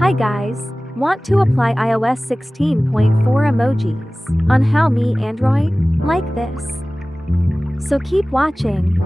Hi guys! Want to apply iOS 16.4 emojis on How Me Android? Like this. So keep watching.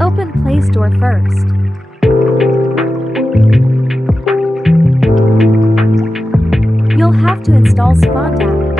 Open Play Store first. You'll have to install zFont app.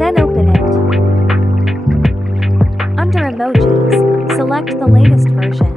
Then open it. Under Emojis, select the latest version.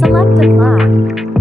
Select Apply.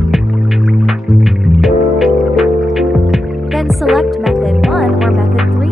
Select Method 1 or Method 3.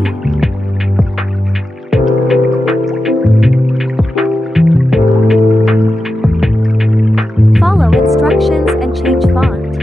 Follow instructions and change font.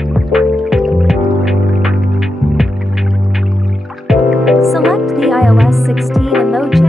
Select the iOS 16 emoji.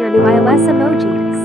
Your new iOS emojis.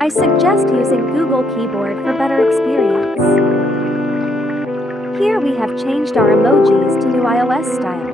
I suggest using Google Keyboard for better experience. Here we have changed our emojis to new iOS style.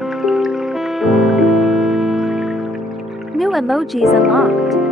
New emojis unlocked.